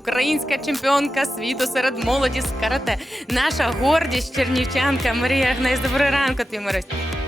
Українська чемпіонка світу серед молоді з карате. Наша гордість чернівчанка Марія Гнесь. Добрий ранку, тобі, Марусь.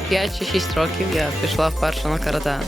5 чи 6 років я пішла вперше на карате.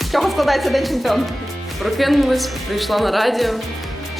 З чого складається день чемпіонки? Прокинулась, прийшла на радіо.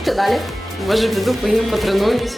Що далі? Може, піду поїм, потренуюсь.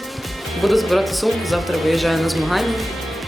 Буду збирати сумку, завтра виїжджаю на змагання.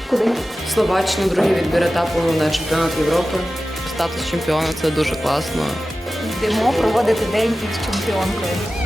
Куди? В Словаччину другий відбір етапу на чемпіонат Європи. Статус чемпіона це дуже класно. Йдемо проводити день із чемпіонкою.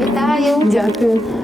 Вітаю. Дякую.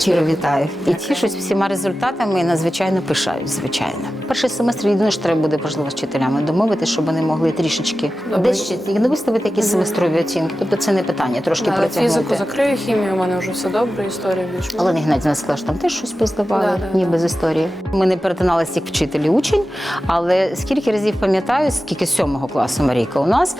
Щиро вітаю. І тішусь всіма результатами і надзвичайно пишаюсь, звичайно. Перший семестр єдине, що треба буде можливо з вчителями домовити, щоб вони могли трішечки десь ще не виставити якісь семестрові оцінки. Тобто це не питання, трошки Але протягнути. фізику закрию, хімію, у мене вже все добре, історія більш Олена Геннадівна сказала, що там теж щось поздавали, Да, да, да. ніби з історії. Ми не перетиналися як вчитель і учень, але скільки разів пам'ятаю, скільки сьомого класу Марійка у нас,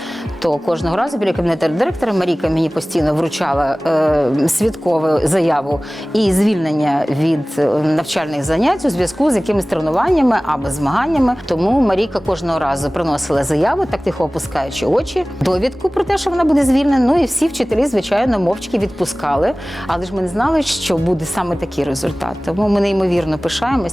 то кожного разу біля кабінету директора Марійка мені постійно вручала е, свідкову заяву і звільнення від е, навчальних занять у зв'язку з якимись тренуваннями або змаганнями. Тому Марійка кожного разу приносила заяву, так тихо опускаючи очі, довідку про те, що вона буде звільнена. Ну і всі вчителі, звичайно, мовчки відпускали. Але ж ми не знали, що буде саме такий результат. Тому ми неймовірно пишаємось,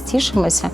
тішимося,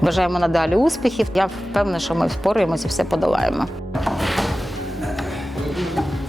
бажаємо надалі успіхів. Я впевнена, що ми впораємося і все подолаємо.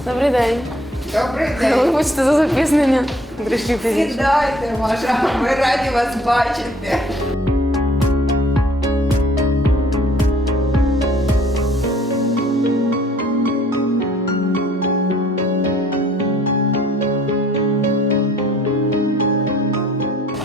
Добрий день. Добрий день. Вибачте за запізнення. Сідайте, Маша. Ми раді вас бачити.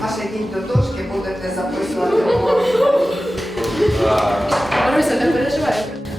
Маша, йдіть до дошки, будете записувати. Маруся, не переживай.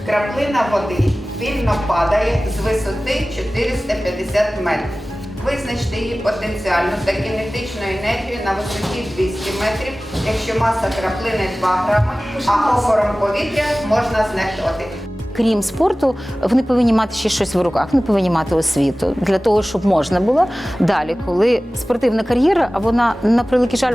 Краплина води вільно падає з висоти 450 метрів. Визначте її потенціальну та кінетичну енергію на висоті 200 метрів, якщо маса краплини 2 грами, а опором повітря можна знехтувати. Крім спорту, вони повинні мати ще щось в руках, вони повинні мати освіту для того, щоб можна було далі, коли спортивна кар'єра, а вона на превеликий жаль,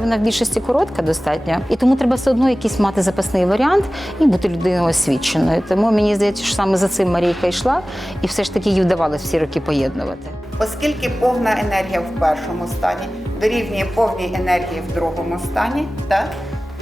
вона в більшості коротка достатньо, і тому треба все одно якийсь мати запасний варіант і бути людиною освіченою. Тому мені здається, що саме за цим Марійка йшла, і все ж таки їй вдавалося всі роки поєднувати. Оскільки повна енергія в першому стані дорівнює повній енергії в другому стані, так?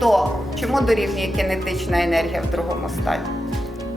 то чому дорівнює кінетична енергія в другому стані?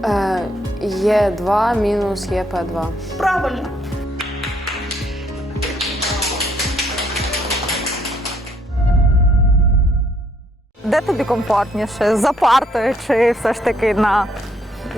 Е, є 2 мінус ЄП2. Правильно. Де тобі комфортніше? За партою чи все ж таки на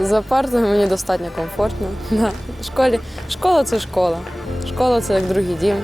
За партою мені достатньо комфортно. Да. В школі. Школа це школа. Школа це як другий дім.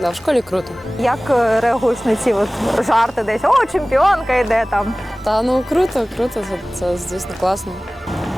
Да, в школі круто. як е, реагуєш на ці от жарти десь? О, чемпіонка йде там. Та ну круто, круто, це, це звісно класно.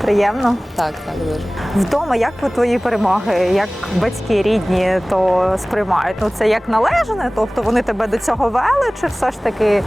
Приємно. Так, так, дуже. Вдома, як ви твої перемоги, як батьки рідні то сприймають? Ну це як належне, тобто вони тебе до цього вели, чи все ж таки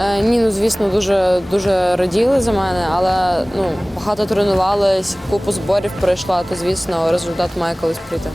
Е, ні, ну звісно, дуже дуже раділи за мене, але ну багато тренувалась, купу зборів пройшла, то звісно, результат має колись прийти.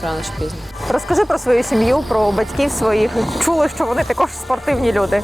Так рано чи пізно. розкажи про свою сім'ю, про батьків своїх. Чули, що вони також спортивні люди.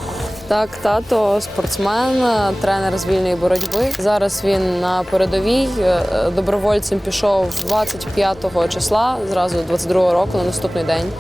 Так, тато спортсмен, е, тренер з вільної боротьби. Зараз він на передовій. Е, Добровольцем пішов 25 числа, зразу 22 року на наступний день.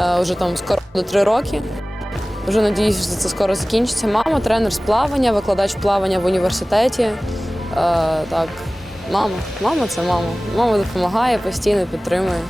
Е, Вже там скоро до три роки. Вже надіюсь, що це скоро закінчиться. Мама тренер з плавання, викладач плавання в університеті. Е, Так, мама, мама це мама. Мама допомагає постійно, підтримує.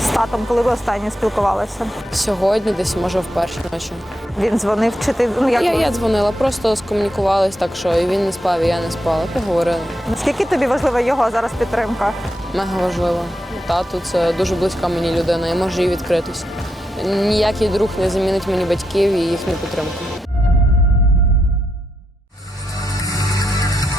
З татом, коли ви останнє спілкувалися? Сьогодні, десь може в першій ночі. Він дзвонив, чи ти ну як Я, я дзвонила, просто скомунікувалась так, що і він не спав, і я не спала. Поговорили. наскільки тобі важлива його зараз підтримка? Мега важливо. Тату це дуже близька мені людина, я можу їй відкритись. Ніякий друг не замінить мені батьків і їхню підтримку.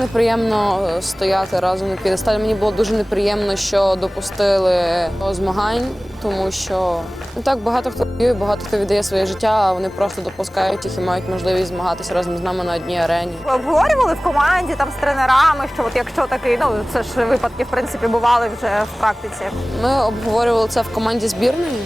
Неприємно е, стояти разом на п'єдесталі. Мені було дуже неприємно, що допустили змагань, тому що ну, так багато хто воює, багато хто віддає своє життя, а вони просто допускають їх і мають можливість змагатися разом з нами на одній арені. Ви обговорювали в команді там з тренерами, що от якщо такий, ну це ж випадки в принципі бували вже в практиці. Ми обговорювали це в команді збірної.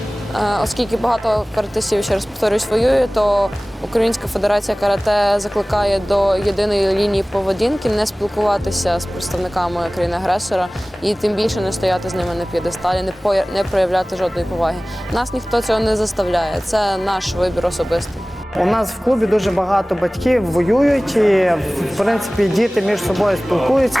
Е, Оскільки багато каратистів, ще раз повторюсь, воює, то Українська федерація карате закликає до єдиної лінії поведінки не спілкуватися з представниками країни-агресора і тим більше не стояти з ними на п'єдесталі, не проявляти жодної поваги. Нас ніхто цього не заставляє. Це наш вибір особистий. У нас в клубі дуже багато батьків воюють, і в принципі діти між собою спілкуються.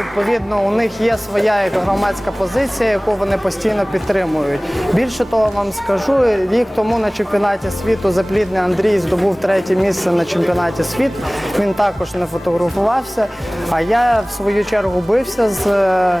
Відповідно, у них є своя громадська позиція, яку вони постійно підтримують. Більше того, вам скажу, рік тому на чемпіонаті світу заплідний Андрій здобув третє місце на чемпіонаті світу. Він також не фотографувався. А я в свою чергу бився з е,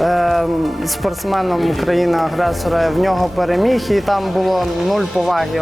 е, спортсменом країни-агресора. В нього переміг, і там було нуль поваги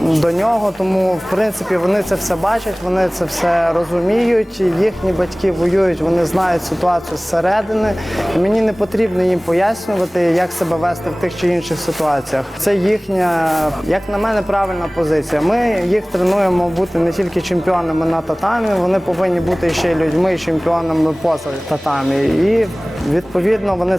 до нього. Тому, принципі, вони це все бачать, вони це все розуміють. Їхні батьки воюють, вони знають ситуацію зсередини. І мені не потрібно їм пояснювати, як себе вести в тих чи інших ситуаціях. Це їхня, як на мене, правильна позиція. Ми їх тренуємо бути не тільки чемпіонами на татамі, вони повинні бути ще людьми, чемпіонами поза татамі. І відповідно вони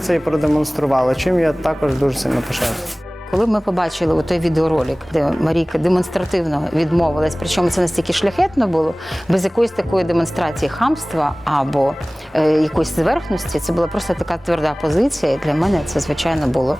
це і продемонстрували. Чим я також дуже сильно пишаюся. Коли ми побачили той відеоролик, де Марійка демонстративно відмовилась, причому це настільки шляхетно було, без якоїсь такої демонстрації хамства або е, якоїсь зверхності, це була просто така тверда позиція. І для мене це, звичайно, було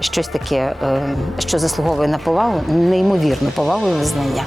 щось таке, е, що заслуговує на повагу, неймовірну повагу і визнання.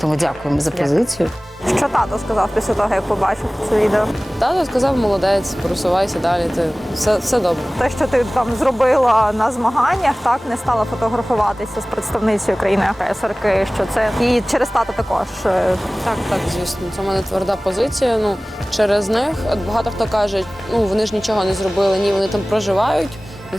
Тому дякуємо за позицію. Що тато сказав після того, як побачив це відео? Тато сказав, молодець, просувайся далі. Ти все, все добре. Те, що ти там зробила на змаганнях, так не стала фотографуватися з представницею країни-агресорки, що це і через тато також. е, Так, так, звісно, це в мене тверда позиція. Ну через них багато хто каже, ну вони ж нічого не зробили. Ні, вони там проживають, не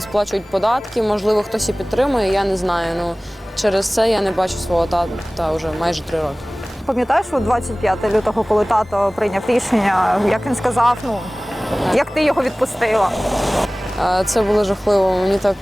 сплачують податки. Можливо, хтось і підтримує. Я не знаю. Ну через це я не бачу свого тата вже майже три роки. Пам'ятаєш, от 25 лютого, коли тато прийняв рішення, як він сказав, ну як ти його відпустила? Це було жахливо. Мені так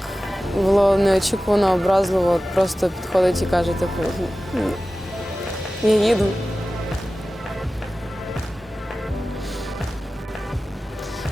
було неочікувано, образливо. Просто підходить і каже, типу, «Ну, я їду.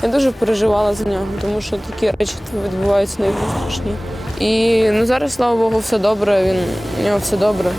Я дуже переживала за нього, тому що такі речі відбуваються найстрашні. І ну, зараз, слава Богу, все добре, він, у нього все добре.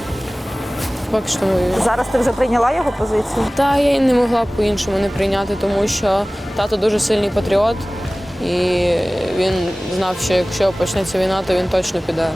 Поки що. Зараз ти вже прийняла його позицію. Та я й не могла по-іншому не прийняти, тому що тато дуже сильний патріот, і він знав, що якщо почнеться війна, то він точно піде.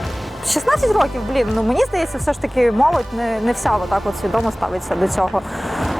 16 років, блін, ну мені здається, все ж таки молодь не, не вся отак от свідомо ставиться до цього.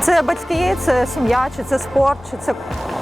Це батьки, це сім'я, чи це спорт, чи це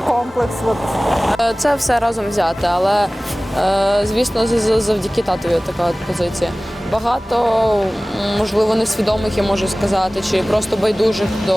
комплекс. От. Е, Це все разом взяти, але е, звісно, завдяки татові така от позиція. Багато, можливо, несвідомих, я можу сказати, чи просто байдужих до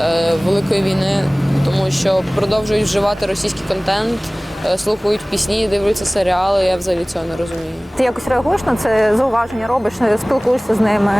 е, великої війни, тому що продовжують вживати російський контент, е, слухають пісні, дивляться серіали. Я взагалі цього не розумію. Ти якось реагуєш на це зауваження, робиш, спілкуєшся з ними.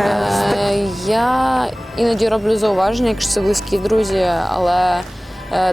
Е, Я іноді роблю зауваження, якщо це близькі друзі, але е,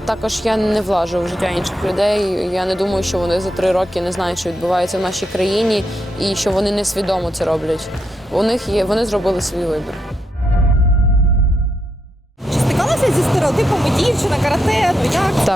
також я не влажу в життя інших людей. Я не думаю, що вони за три роки не знають, що відбувається в нашій країні, і що вони несвідомо це роблять. У них є, вони зробили свій вибір.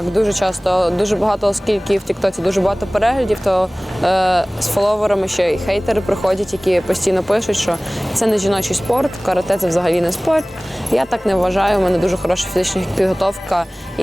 Так, дуже часто, дуже багато, оскільки в Тіктоці дуже багато переглядів, то е, з фоловерами ще й хейтери приходять, які постійно пишуть, що це не жіночий спорт, карате це взагалі не спорт. Я так не вважаю. У мене дуже хороша фізична підготовка, і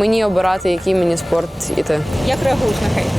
мені обирати, який мені спорт іти. Як реагуєш на хейт?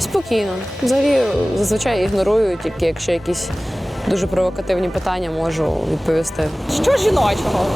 Спокійно. Взагалі зазвичай ігнорую, тільки якщо якісь дуже провокативні питання можу відповісти. Що жіночого?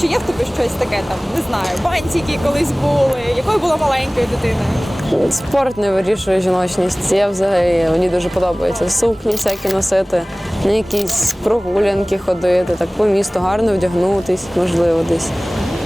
Чи є в тебе щось таке там? Не знаю, бантики колись були, якою була маленькою дитиною? Спорт не вирішує жіночність. Я взагалі мені дуже подобається сукні всякі носити, на якісь прогулянки ходити, так по місту гарно вдягнутись, можливо, десь.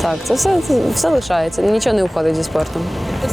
Так, це все, це все лишається, нічого не уходить зі спортом.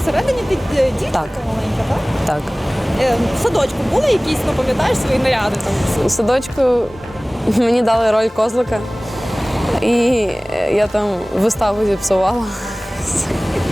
Всередині ти е, дівчинка Так. маленька, так? Так. Е, В садочку були якісь, ну пам'ятаєш свої наряди там? У садочку мені дали роль козлика, і я там виставу зіпсувала.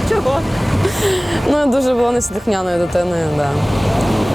Чого? Ну, я дуже була неслухняною дитиною, да.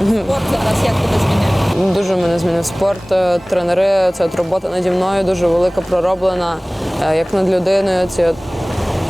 Спорт зараз як тебе змінив? Дуже мене змінив спорт. Е, Тренери, це от робота наді мною дуже велика пророблена, е, як над людиною. Ці от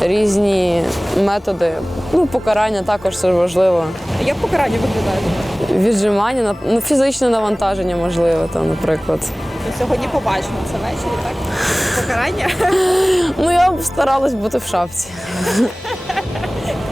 різні методи. Ну, покарання також це важливо. Як покарання виглядає? Віджимання, ну, фізичне навантаження, можливо, там, наприклад. Сьогодні побачимо це ввечері, так? Покарання. Ну, я б старалась бути в шапці.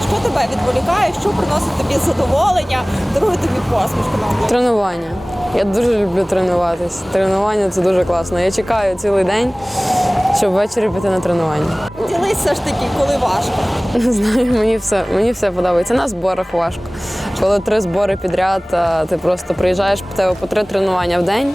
Що тебе відволікає? Що приносить тобі задоволення? Дарує тобі посмішку? Тренування. Я дуже люблю тренуватись. Тренування це дуже класно. Я чекаю цілий день, щоб ввечері піти на тренування. Ділись все ж таки, коли важко. Не знаю, мені все, мені все подобається. На зборах важко. Коли три збори підряд, ти просто приїжджаєш в тебе по три тренування в день.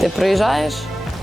Ти приїжджаєш,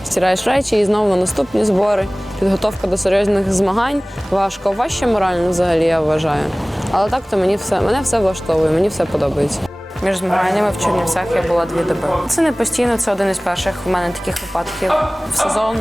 стираєш речі і знову на наступні збори. Підготовка до серйозних змагань важко, важче морально взагалі, я вважаю. Але так то мені все мене все влаштовує, мені все подобається. Між змаганнями в Чернівцях я була дві доби. Це не постійно, це один із перших в мене таких випадків. В сезон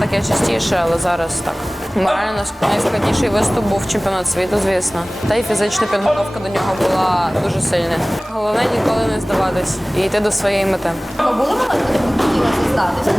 таке частіше, але зараз так. Морально нас- найскладніший виступ був чемпіонат світу, звісно. Та й фізична підготовка до нього була дуже сильна. Головне ніколи не здаватись і йти до своєї мети. Були моменти, коли здатися?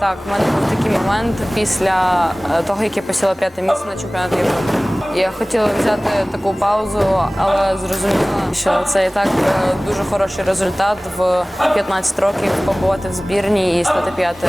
Так, в мене був такий момент після е, того, як я посіла п'яте місце на чемпіонаті Європи. Я хотіла взяти таку паузу, але зрозуміла, що це і так е, дуже хороший результат в 15 років побувати в збірні і стати п'яте,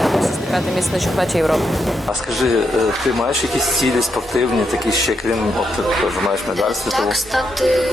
п'яте місце на чемпіонаті Європи. А скажи, е, ти маєш якісь цілі спортивні, такі ще крім от, ти маєш медаль світову? Так, стати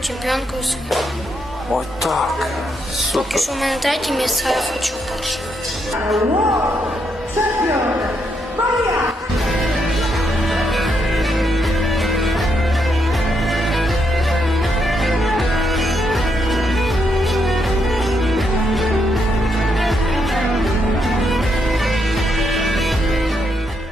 чемпіонкою світу. Ой, так. Супер. Поки що в мене третє місце, а я хочу перше.